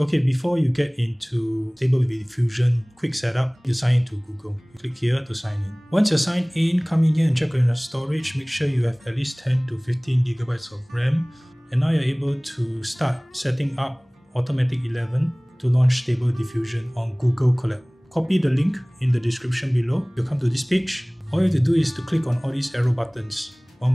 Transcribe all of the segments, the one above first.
Okay, before you get into Stable Diffusion quick setup, you sign into Google. You click here to sign in. Once you're signed in, come in here and check on your storage. Make sure you have at least 10 to 15 gigabytes of RAM. And now you're able to start setting up Automatic 11 to launch Stable Diffusion on Google Colab. Copy the link in the description below. You'll come to this page. All you have to do is to click on all these arrow buttons one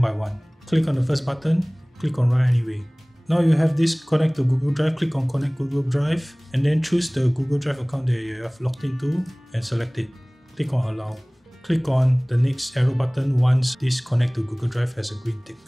by one. Click on the first button, click on Run Anyway. Now you have this connect to Google Drive, click on connect Google Drive and then choose the Google Drive account that you have logged into and select it. Click on allow. Click on the next arrow button once this connect to Google Drive has a green tick.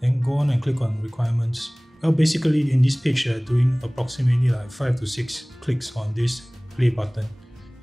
Then go on and click on requirements. Well basically in this page you're doing approximately like 5 to 6 clicks on this play button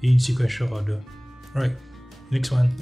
in sequential order. Right, next one.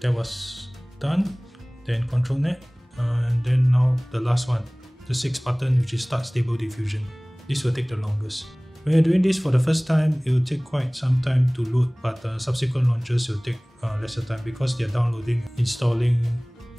That was done. Then control net and then now the last one the sixth button which is start stable diffusion. This will take the longest. When you're doing this for the first time, it will take quite some time to load, but uh, subsequent launches will take uh, lesser time because they're downloading, installing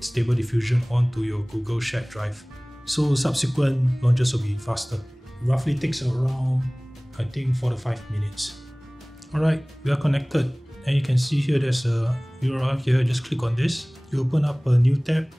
Stable Diffusion onto your Google Shared Drive. So subsequent launches will be faster. Roughly takes around, I think, 4 to 5 minutes. Alright, we are connected and you can see here there's a URL here, just click on this. You open up a new tab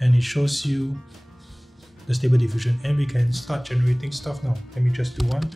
and it shows you the stable diffusion and we can start generating stuff now. Let me just do one,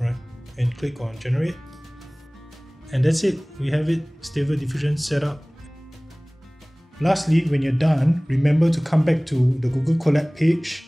right? And click on generate. And that's it. We have it, stable diffusion set up. Lastly, when you're done, remember to come back to the Google Colab page,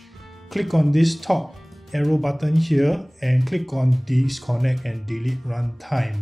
click on this top arrow button here and click on disconnect and delete runtime.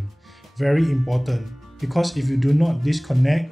Very important because if you do not disconnect,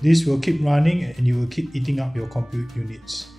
this will keep running and you will keep eating up your compute units.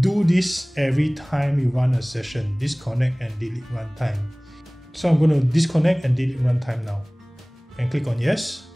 Do this every time you run a session, disconnect and delete runtime. So I'm going to disconnect and delete runtime now. And click on yes.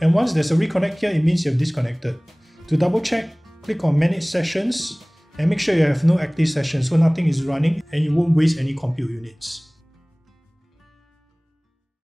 And once there's a reconnect here, it means you've disconnected. To double check, click on manage sessions and make sure you have no active sessions so nothing is running and you won't waste any compute units.